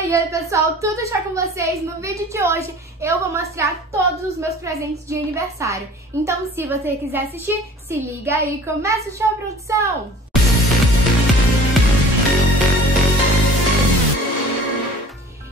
Oi, oi pessoal, tudo já com vocês? No vídeo de hoje eu vou mostrar todos os meus presentes de aniversário. Então se você quiser assistir, se liga aí começa o show, produção!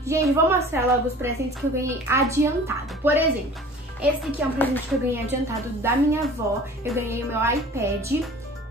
Gente, vou mostrar logo os presentes que eu ganhei adiantado. Por exemplo, esse aqui é um presente que eu ganhei adiantado da minha avó. Eu ganhei o meu iPad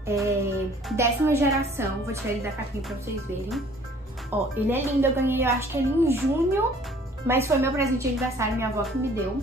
é, décima geração. Vou tirar ele da capinha pra vocês verem. Ó, ele é lindo, eu ganhei, eu acho que ele em junho, mas foi meu presente de aniversário, minha avó que me deu.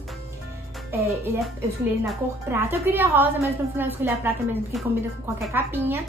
É, ele é, eu escolhi ele na cor prata. Eu queria rosa, mas no final eu escolhi a prata mesmo, porque combina com qualquer capinha.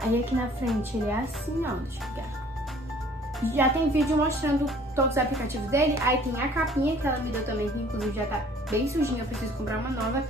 Aí aqui na frente ele é assim, ó, deixa eu pegar. Já tem vídeo mostrando todos os aplicativos dele. Aí tem a capinha que ela me deu também, que inclusive já tá bem sujinha, eu preciso comprar uma nova.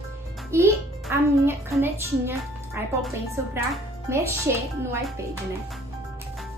E a minha canetinha Apple Pencil pra mexer no iPad, né?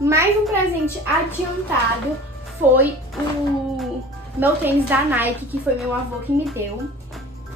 Mais um presente adiantado foi o meu tênis da Nike, que foi meu avô que me deu.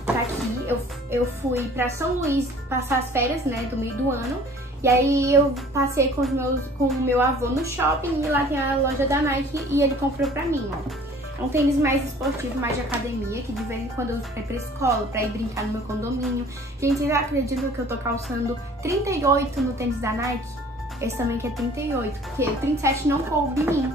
Tá aqui, eu, eu fui pra São Luís passar as férias, né, do meio do ano. E aí eu passei com, os meus, com o meu avô no shopping e lá tem a loja da Nike e ele comprou pra mim, ó. É um tênis mais esportivo, mais de academia, que de vez em quando eu uso pra ir pra escola, pra ir brincar no meu condomínio. Gente, vocês acreditam que eu tô calçando 38 no tênis da Nike? Esse também que é 38, porque 37 não coube em mim.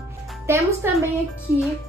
Temos também aqui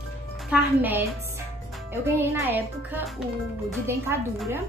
Carmedes. Eu ganhei na época o de dentadura.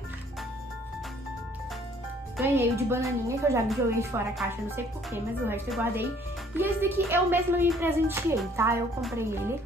Ganhei o de bananinha, que eu já me joguei fora a caixa, não sei porquê, mas o resto eu guardei. E esse daqui eu mesma me presenteei, tá? Eu comprei ele,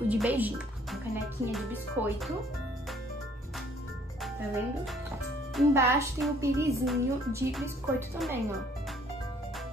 o de beijinho. Uma canequinha de biscoito. Tá vendo? Embaixo tem o pirizinho de biscoito também, ó.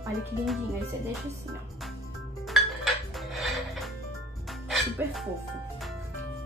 Olha que lindinho. Aí você deixa assim, ó. Super fofo.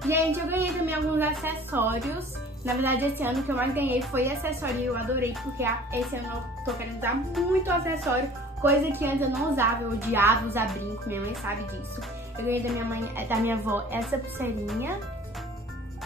Gente, eu ganhei também alguns acessórios. Na verdade, esse ano que eu mais ganhei foi acessório e eu adorei, porque esse ano eu tô querendo usar muito acessório, coisa que antes eu não usava, eu odiava usar brinco, minha mãe sabe disso. Eu ganhei da minha mãe, da minha avó essa pulseirinha,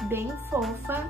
bem fofa.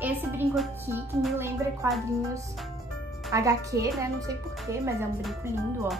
Esse brinco aqui, que me lembra quadrinhos HQ, né? Não sei porquê, mas é um brinco lindo, ó.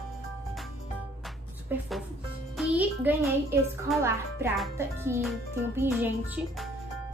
Super fofo. E ganhei esse colar prata, que tem um pingente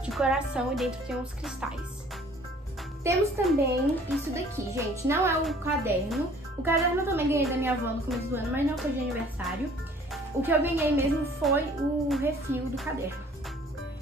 de coração e dentro tem uns cristais. Temos também isso daqui, gente. Não é o caderno. O caderno eu também ganhei da minha avó no começo do ano, mas não foi de aniversário. O que eu ganhei mesmo foi o refil do caderno.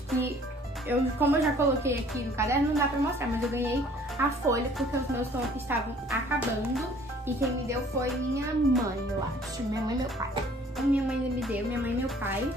Que eu, como eu já coloquei aqui no caderno, não dá pra mostrar, mas eu ganhei a folha porque os meus estavam acabando e quem me deu foi minha mãe, eu acho. Minha mãe e meu pai. Então, minha mãe me deu, minha mãe e meu pai.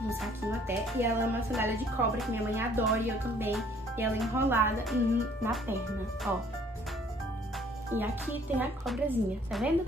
Um saquinho até. E ela é uma sandália de cobra que minha mãe adora e eu também. E ela é enrolada na perna, ó. E aqui tem a cobrazinha, tá vendo?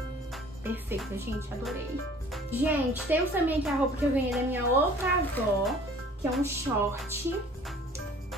Perfeita, gente, adorei. Gente, temos também aqui a roupa que eu ganhei da minha outra avó, que é um short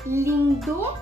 lindo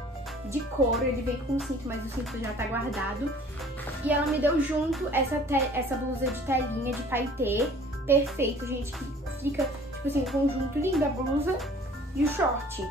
de couro, ele vem com cinto, mas o cinto já tá guardado. E ela me deu junto essa, essa blusa de telinha de paetê, perfeito, gente, que fica, tipo assim, conjunto lindo, a blusa e o short.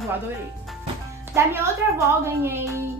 Eu adorei. Da minha outra avó, ganhei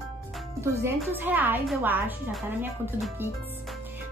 200 reais, eu acho, já tá na minha conta do Pix.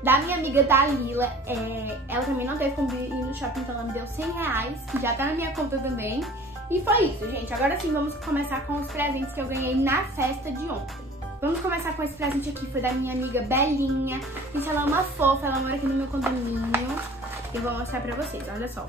Da minha amiga Dalila, é, ela também não teve como ir no shopping, então ela me deu 100 reais, que já tá na minha conta também. E foi isso, gente. Agora sim, vamos começar com os presentes que eu ganhei na festa de ontem. Vamos começar com esse presente aqui, foi da minha amiga Belinha. Gente, ela é uma fofa, ela mora aqui no meu condomínio. Eu vou mostrar pra vocês, olha só.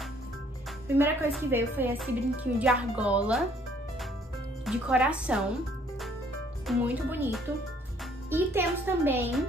Primeira coisa que veio foi esse brinquinho de argola, de coração. Muito bonito. E temos também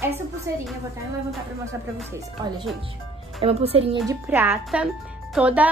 essa pulseirinha, vou até levantar pra mostrar pra vocês. Olha, gente, é uma pulseirinha de prata toda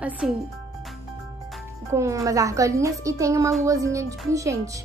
assim, com umas argolinhas e tem uma luazinha de pingente.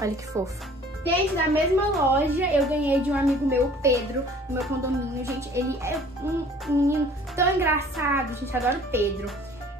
Olha que fofo. Gente, na mesma loja eu ganhei de um amigo meu, Pedro, no meu condomínio. Gente, ele é um menino tão engraçado, gente, adoro Pedro.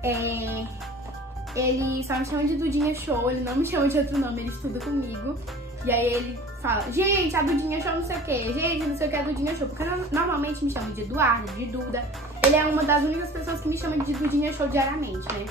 É... Ele só me chama de Dudinha Show, ele não me chama de outro nome, ele estuda comigo. E aí ele fala, gente, a Dudinha Show não sei o que, gente, não sei o que é a Dudinha Show. Porque normalmente me chamam de Eduardo, de Duda. Ele é uma das únicas pessoas que me chamam de Dudinha Show diariamente, né?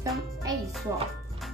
Então, é isso, ó.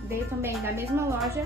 Veio também da mesma loja.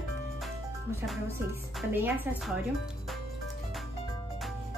Vou mostrar pra vocês. Também é acessório.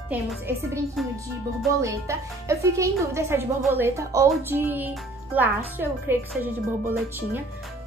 temos esse brinquinho de borboleta. Eu fiquei em dúvida se é de borboleta ou de laço, eu creio que seja de borboletinha,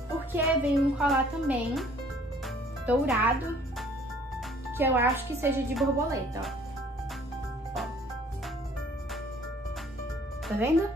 porque vem um colar também dourado, que eu acho que seja de borboleta, ó. Tá vendo?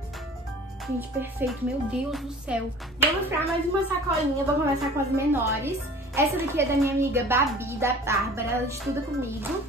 Gente, perfeito, meu Deus do céu. Vou mostrar mais uma sacolinha, vou começar com as menores. Essa daqui é da minha amiga Babi, da Bárbara, ela estuda comigo.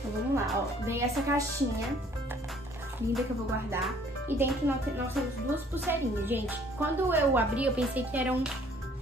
Então vamos lá, ó. Vem essa caixinha linda que eu vou guardar. E dentro nós, nós temos duas pulseirinhas, gente. Quando eu abri, eu pensei que eram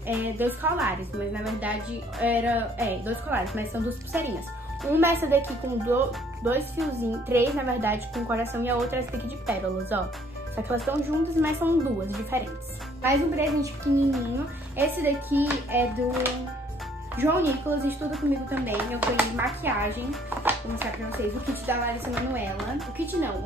é, dois colares, mas na verdade era, é, dois colares, mas são duas pulseirinhas. Uma é essa daqui com do, dois fiozinhos, três na verdade com coração e a outra é essa daqui de pérolas, ó. Só que elas estão juntas, mas são duas diferentes. Mais um presente pequenininho. Esse daqui é do João Nicolas, estuda comigo também. Eu ganhei maquiagem. Vou mostrar pra vocês o kit da Larissa Manoela. O kit não,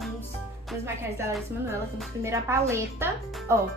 umas maquiagens da Larissa Manoela. Temos primeiro a paleta, ó.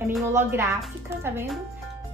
É meio holográfica, tá vendo?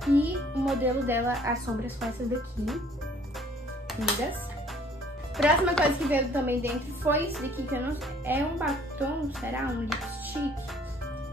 E o modelo dela, as sombras são essas daqui. Lindas. Próxima coisa que veio também dentro foi isso daqui, que eu não sei. É um batom, será? Um lipstick?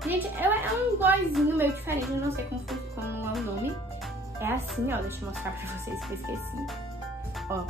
Gente, é um glossinho meio diferente, eu não sei como, como é o nome. É assim, ó, deixa eu mostrar pra vocês que eu esqueci. Ó.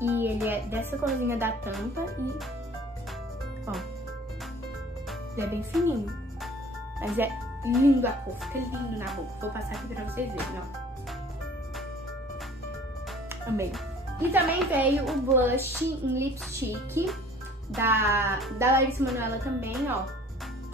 E ele é dessa corzinha da tampa e... Ó. Ele é bem fininho. Mas é lindo a cor, fica lindo na boca. Vou passar aqui pra vocês verem, ó. Amei. E também veio o blush em lipstick da, da Larissa Manoela também, ó.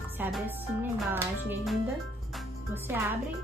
Você abre assim, a embalagem é linda. Você abre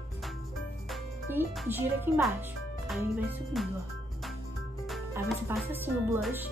e gira aqui embaixo. Aí vai subindo, ó. Aí você passa assim o blush.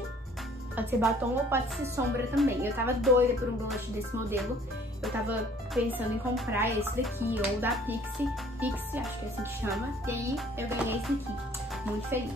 Pode ser batom ou pode ser sombra também. Eu tava doida por um blush desse modelo. Eu tava pensando em comprar esse daqui, ou da Pixie. Pixie, acho que é assim que chama. E aí eu ganhei esse aqui. Muito feliz.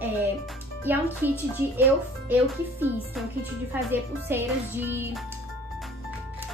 É, e é um kit de eu, eu que fiz. É um kit de fazer pulseiras de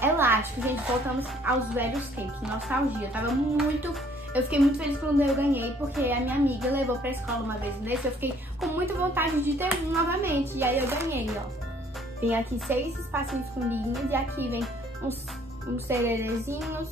elástico. Gente, voltamos aos velhos tempos. Nostalgia. Eu tava muito... Eu fiquei muito feliz quando eu ganhei, porque a minha amiga levou pra escola uma vez desse. Eu fiquei com muita vontade de ter um novamente. E aí eu ganhei, ó. Vem aqui seis espacinhos com linhas e aqui vem uns, uns cererezinhos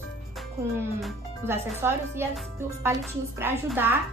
com os acessórios e as, os palitinhos pra ajudar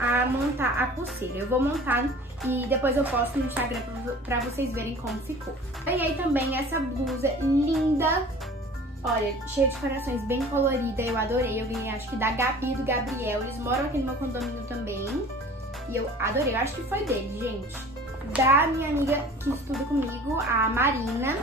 a montar a pulseira. Eu vou montar e depois eu posto no Instagram pra vocês verem como ficou. Ganhei também essa blusa linda, olha, cheia de corações, bem colorida, eu adorei. Eu ganhei acho que da Gabi e do Gabriel, eles moram aqui no meu condomínio também. E eu adorei, eu acho que foi dele, gente. Da minha amiga que estuda comigo, a Marina,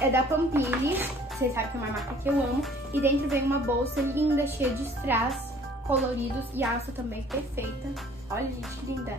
é da Pampili, vocês sabem que é uma marca que eu amo. E dentro vem uma bolsa linda, cheia de strass coloridos e a alça também perfeita. Olha, gente, que linda.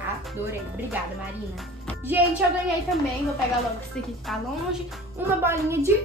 Adorei. Obrigada, Marina. Gente, eu ganhei também, vou pegar logo esse daqui que tá longe, uma bolinha de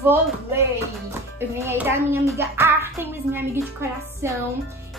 vôlei. Eu ganhei da minha amiga Artemis, minha amiga de coração,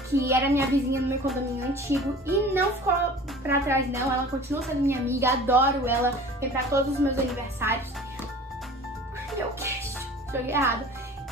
que era minha vizinha no meu condomínio antigo e não ficou pra trás não, ela continua sendo minha amiga, adoro ela, vem pra todos os meus aniversários. Ai, meu queixo, joguei errado.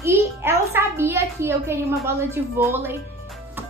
E ela sabia que eu queria uma bola de vôlei,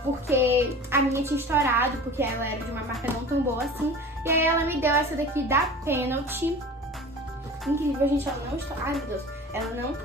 porque a minha tinha estourado, porque ela era de uma marca não tão boa assim. E aí ela me deu essa daqui da Penalty. Incrível, gente, ela não estoura. Ai, meu Deus. Ela não...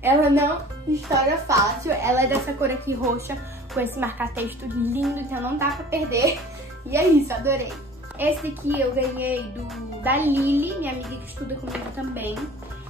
Ela não estoura fácil. Ela é dessa cor aqui roxa, com esse marca-texto lindo, então não dá pra perder. E é isso, adorei. Esse aqui eu ganhei do, da Lily, minha amiga que estuda comigo também.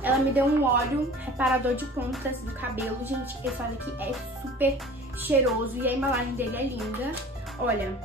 Ela me deu um óleo reparador de pontas do cabelo. Gente, esse óleo aqui é super cheiroso e a embalagem dele é linda. Olha,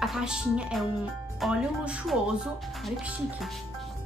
a caixinha é um óleo luxuoso. Olha que chique.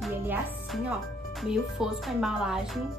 E ele é assim, ó, meio fosco a embalagem.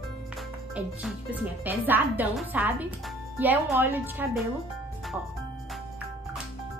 É de, tipo assim, é pesadão, sabe? E é um óleo de cabelo, ó.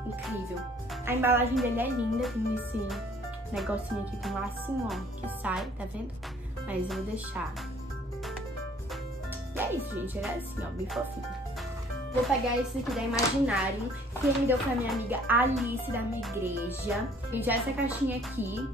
Incrível. A embalagem dele é linda, tem esse negocinho aqui com lacinho, ó, que sai, tá vendo? Mas eu vou deixar. E é isso, gente, era assim, ó, bem fofinho. Vou pegar esse aqui da Imaginarium, que ele deu pra minha amiga Alice, da minha igreja. Gente, essa caixinha aqui.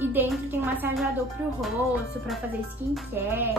E dentro tem um massageador pro rosto, pra fazer skincare.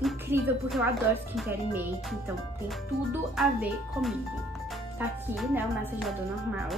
incrível, porque eu adoro skincare e make, então tem tudo a ver comigo. Tá aqui, né, o massageador normal.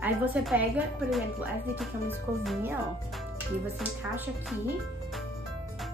Aí você pega, por exemplo, essa daqui que é uma escovinha, ó. E você encaixa aqui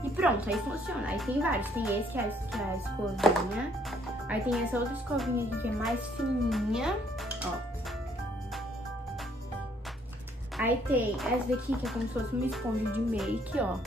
e pronto, aí funciona. Aí tem vários, tem esse que é, que é a escovinha. Aí tem essa outra escovinha aqui que é mais fininha, ó. Aí tem essa daqui que é como se fosse uma esponja de make, ó.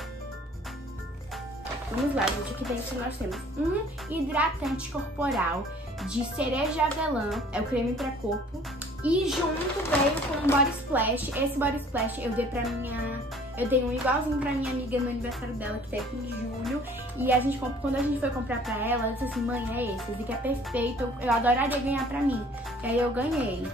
Vamos lá, gente. Aqui dentro nós temos um hidratante corporal de cereja avelã, é o creme para corpo. E junto veio com um body splash. Esse body splash eu dei pra minha... Eu dei um igualzinho pra minha amiga no aniversário dela, que tá aqui em julho. E a gente, quando a gente foi comprar pra ela, ela disse assim, mãe, é esse, esse aqui é perfeito, eu adoraria ganhar pra mim. E aí eu ganhei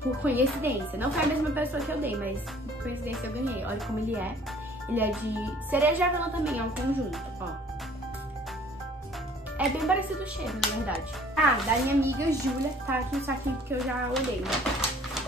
por coincidência. Não foi a mesma pessoa que eu dei, mas por coincidência eu ganhei. Olha como ele é. Ele é de cereja avelã também, é um conjunto, ó. É bem parecido o cheiro, na verdade. Ah, da minha amiga Júlia, tá aqui o saquinho que eu já olhei?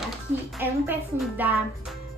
Aqui é um perfume da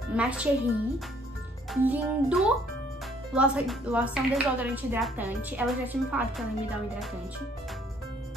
Marcherie. Lindo. Loção, desodorante hidratante. Ela já tinha me falado que ela me dar um hidratante.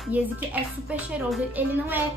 E esse aqui é super cheiroso. Ele não é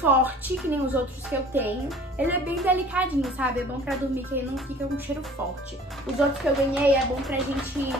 forte, que nem os outros que eu tenho. Ele é bem delicadinho, sabe? É bom pra dormir, que ele não fica com cheiro forte. Os outros que eu ganhei é bom pra gente,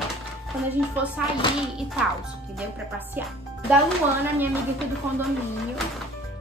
quando a gente for sair e tal, entendeu? Pra passear. Da Luana, minha amiga aqui do condomínio,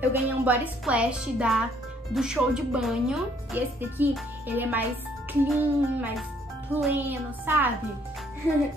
eu ganhei um body splash da, do show de banho. E esse daqui, ele é mais clean, mais pleno, sabe?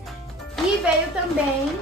e veio também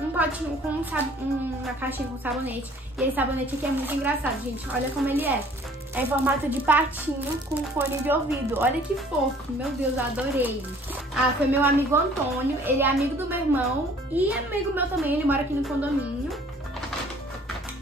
um potinho com um, uma caixinha com sabonete. E esse sabonete aqui é muito engraçado, gente. Olha como ele é. É em formato de patinho com fone de ouvido. Olha que fofo. Meu Deus, eu adorei. Ah, foi meu amigo Antônio. Ele é amigo do meu irmão e amigo meu também. Ele mora aqui no condomínio.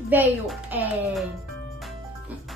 Veio é,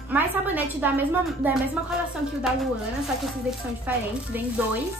mais sabonete da mesma, da mesma coleção que o da Luana, só que esses aqui são diferentes. Vem dois.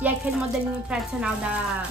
E é aquele modelinho tradicional da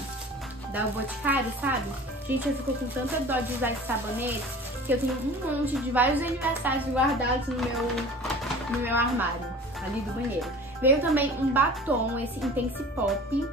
da Boticário, sabe? Gente, eu fico com tanta dó de usar esse sabonete que eu tenho um monte de vários aniversários guardados no meu, no meu armário, ali do banheiro. Veio também um batom, esse Intense Pop.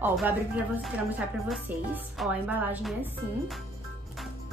Ó, vou abrir pra, você, pra mostrar pra vocês. Ó, a embalagem é assim.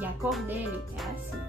E a cor dele é assim.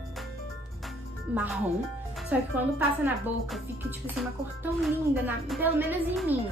Marrom. Só que quando passa na boca, fica, tipo assim, uma cor tão linda, na, pelo menos em mim.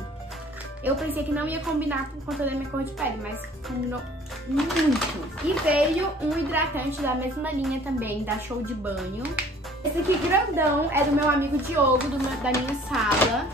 Eu pensei que não ia combinar por conta da minha cor de pele, mas combinou muito. E veio um hidratante da mesma linha também, da Show de Banho. Esse aqui grandão é do meu amigo Diogo, meu, da minha sala.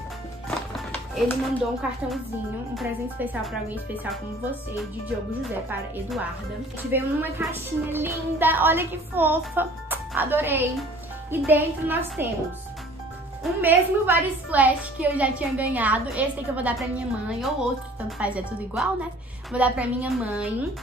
Ele mandou um cartãozinho, um presente especial pra alguém especial como você, de Diogo José para Eduarda. Esse veio numa caixinha linda, olha que fofa, adorei. E dentro nós temos o mesmo body splash que eu já tinha ganhado. Esse aqui eu vou dar pra minha mãe, ou outro, tanto faz, é tudo igual, né? Vou dar pra minha mãe.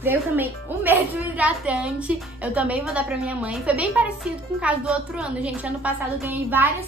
Veio também o mesmo hidratante, eu também vou dar pra minha mãe. Foi bem parecido com o caso do outro ano, gente. Ano passado eu ganhei vários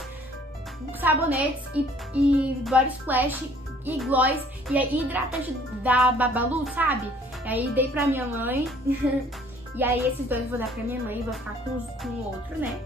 sabonetes e, e body splash e gloss e hidratante da Babalu, sabe? E aí dei pra minha mãe. e aí esses dois eu vou dar pra minha mãe e vou ficar com, com o outro, né?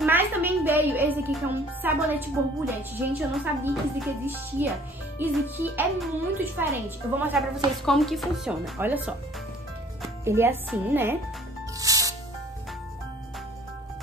Mas também veio esse aqui que é um sabonete borbulhante. Gente, eu não sabia que isso aqui existia. Isso aqui é muito diferente. Eu vou mostrar pra vocês como que funciona. Olha só. Ele é assim, né?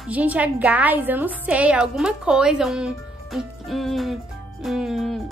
Gente, é gás, eu não sei, é alguma coisa, um, um, um, um...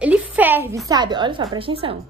Ele ferve, sabe? Olha só, presta atenção.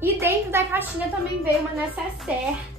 E dentro da caixinha também veio uma necessaire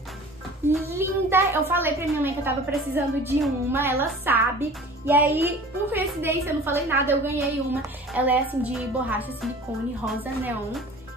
linda. Eu falei pra minha mãe que eu tava precisando de uma, ela sabe. E aí, por coincidência, eu não falei nada, eu ganhei uma. Ela é assim de borracha silicone rosa neon.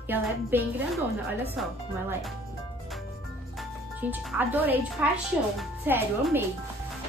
E ela é bem grandona, olha só como ela é. Gente, adorei de paixão. Sério, amei.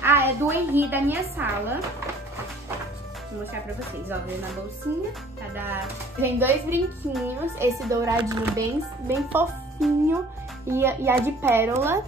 Ah, é do Henri da minha sala. Vou mostrar pra vocês, ó, veio na bolsinha, tá da... Vem dois brinquinhos, esse douradinho bem, bem fofinho e, e a de pérola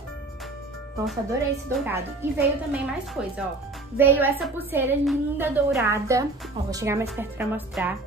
nossa, adorei esse dourado. E veio também mais coisa, ó. Veio essa pulseira linda dourada. Ó, vou chegar mais perto pra mostrar.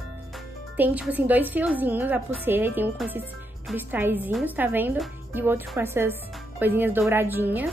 Tem, tipo assim, dois fiozinhos a pulseira. E tem um com esses cristalzinhos, tá vendo? E o outro com essas coisinhas douradinhas.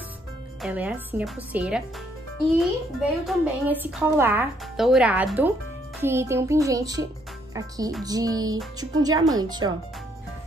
Ela é assim, a pulseira. E veio também esse colar dourado, que tem um pingente aqui de tipo um diamante, ó.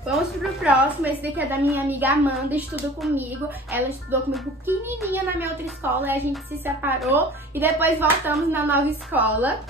Vamos pro próximo, esse daqui é da minha amiga Amanda, estuda comigo. Ela estudou comigo pequenininha na minha outra escola, a gente se separou e depois voltamos na nova escola.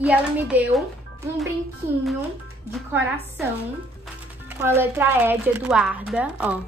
E ela me deu um brinquinho de coração com a letra E de Eduarda, ó.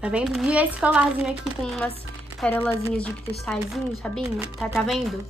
Tá vendo? E esse colarzinho aqui com umas perolazinhas de cristalzinho, sabinho? Tá, tá vendo?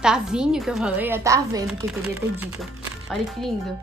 Tá vinho que eu falei? É tá vendo o que eu queria ter dito. Olha que lindo.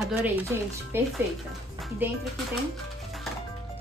Adorei, gente. Perfeita. E dentro aqui tem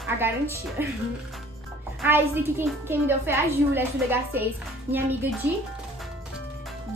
a garantia. ah, esse aqui quem, quem me deu foi a Júlia, a Júlia minha amiga de,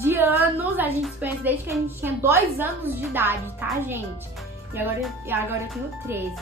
de anos. A gente se conhece desde que a gente tinha dois anos de idade, tá, gente? E agora, agora eu tenho 13.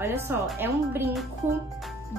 Olha só, é um brinco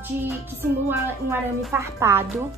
de que simula um arame farpado.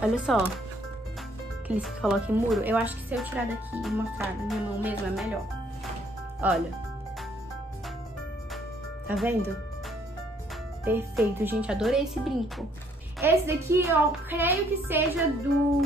Olha só. Aqueles que colocam em muro. Eu acho que se eu tirar daqui e mostrar na minha mão mesmo é melhor. Olha. Tá vendo? Perfeito, gente. Adorei esse brinco. Esse daqui, ó, creio que seja do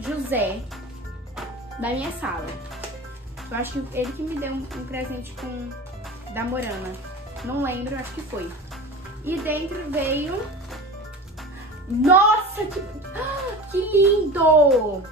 José, da minha sala. Eu acho que ele que me deu um, um presente com da Morana. Não lembro, acho que foi. E dentro veio... Nossa, que, que lindo!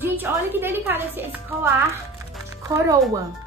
Gente, olha que delicado esse, esse colar coroa.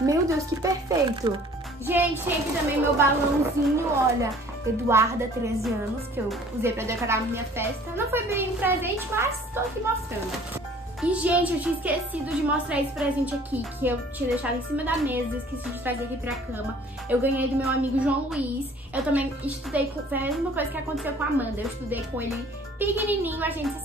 Meu Deus, que perfeito! Gente, tem aqui também meu balãozinho, olha. Eduarda, 13 anos, que eu usei pra decorar a minha festa. Não foi bem um presente, mas tô aqui mostrando. E, gente, eu tinha esquecido de mostrar esse presente aqui, que eu tinha deixado em cima da mesa, esqueci de trazer aqui pra cama. Eu ganhei do meu amigo João Luiz. Eu também estudei, com, foi a mesma coisa que aconteceu com a Amanda. Eu estudei com ele pequenininho, a gente se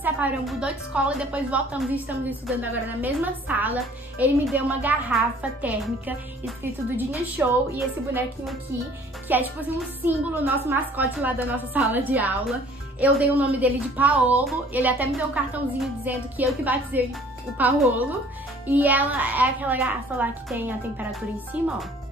separou, mudou de escola depois voltamos e estamos estudando agora na mesma sala. Ele me deu uma garrafa térmica escrito do Dinha Show e esse bonequinho aqui, que é tipo assim um símbolo, nosso mascote lá da nossa sala de aula. Eu dei o nome dele de Paolo. Ele até me deu um cartãozinho dizendo que eu que batizei o Paolo. E ela é aquela garrafa lá que tem a temperatura em cima, ó.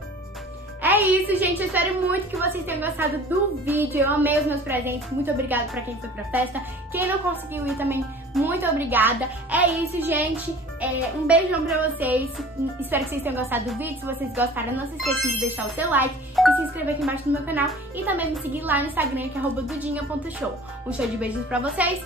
É isso, gente. Eu espero muito que vocês tenham gostado do vídeo. Eu amei os meus presentes. Muito obrigada pra quem foi pra festa. Quem não conseguiu ir também, muito obrigada. É isso, gente. É, um beijão pra vocês. Espero que vocês tenham gostado do vídeo. Se vocês gostaram, não se esqueçam de deixar o seu like e se inscrever aqui embaixo no meu canal. E também me seguir lá no Instagram, que é dudinha.show. Um show de beijos pra vocês.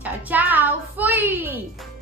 Tchau, tchau. Fui!